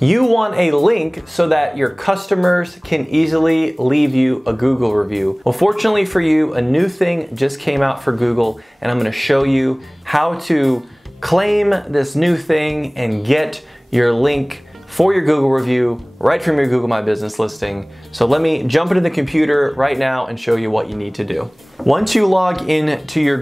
You want a link so that your customers can easily leave you a Google review. Well, fortunately for you, a new thing just came out for Google and I'm gonna show you how to claim this new thing and get your link for your Google review right from your Google My Business listing. So let me jump into the computer right now and show you what you need to do. Once you log in to your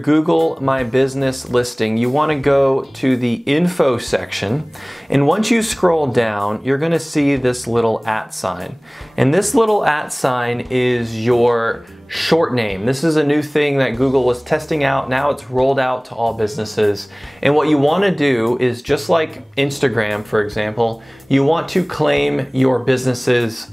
Google My Business listing, you wanna go to the info section. And once you scroll down, you're gonna see this little at sign. And this little at sign is your short name. This is a new thing that Google was testing out. Now it's rolled out to all businesses. And what you wanna do is just like Instagram, for example, you want to claim your business's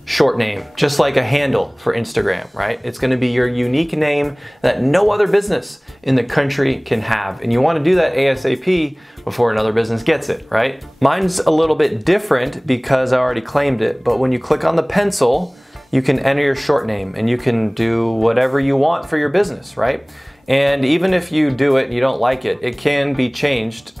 short name, just like a handle for Instagram, right? It's gonna be your unique name that no other business in the country can have. And you wanna do that ASAP before another business gets it, right? Mine's a little bit different because I already claimed it, but when you click on the pencil, you can enter your short name and you can do whatever you want for your business, right? And even if you do it and you don't like it, it can be changed.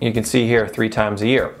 You can see here three times a year.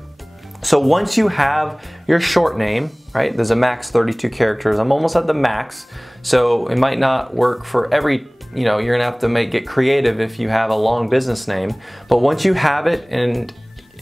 So once you have your short name, right, there's a max 32 characters. I'm almost at the max, so it might not work for every, you know, you're gonna have to make get creative if you have a long business name. But once you have it and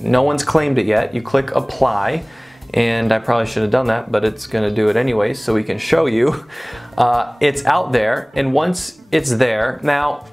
no one's claimed it yet, you click apply, and I probably should have done that, but it's gonna do it anyways so we can show you. Uh, it's out there, and once it's there, now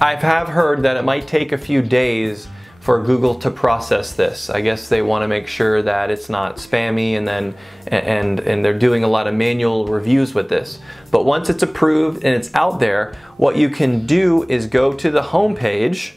I have heard that it might take a few days for Google to process this. I guess they want to make sure that it's not spammy and then and and they're doing a lot of manual reviews with this. But once it's approved and it's out there, what you can do is go to the home page,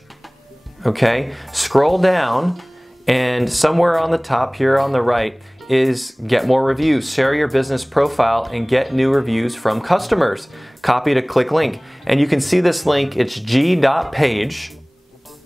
okay? Scroll down and somewhere on the top here on the right is get more reviews. Share your business profile and get new reviews from customers. Copy to click link. And you can see this link, it's g.page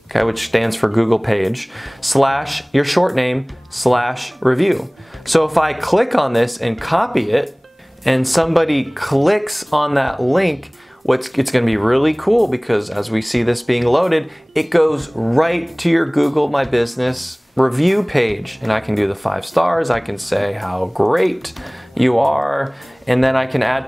okay, which stands for Google page, slash your short name, slash review. So if I click on this and copy it, and somebody clicks on that link, what's it's gonna be really cool because as we see this being loaded, it goes right to your Google My Business review page. And I can do the five stars, I can say how great you are, and then I can add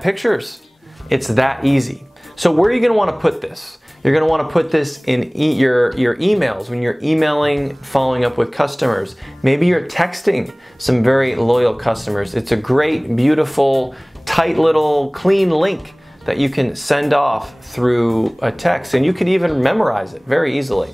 pictures. It's that easy. So where are you gonna wanna put this? You're gonna wanna put this in e your, your emails when you're emailing, following up with customers. Maybe you're texting some very loyal customers. It's a great, beautiful, tight little clean link that you can send off through a text and you can even memorize it very easily.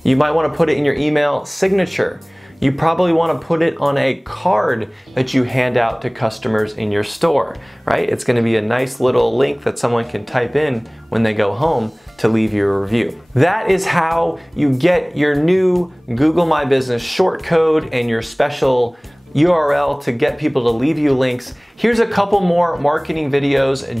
You might wanna put it in your email signature. You probably want to put it on a card that you hand out to customers in your store, right? It's going to be a nice little link that someone can type in when they go home to leave you a review. That is how you get your new Google My Business short code and your special URL to get people to leave you links. Here's a couple more marketing videos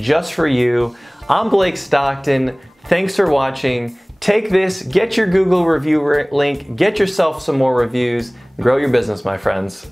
just for you. I'm Blake Stockton. Thanks for watching. Take this, get your Google review link, get yourself some more reviews, grow your business, my friends.